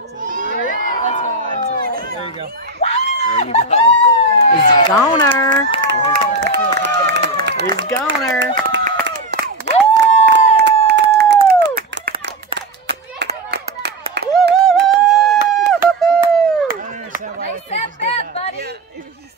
There you go. There you go. He's goner. He's goner. I don't understand why Nice the set coaches did back, that. buddy.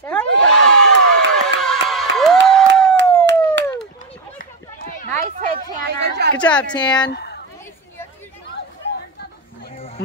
There we go. Nice hit, Tanner. Good job, Tan.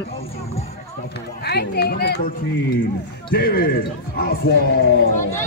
All right, David. Number 13, David Oswald.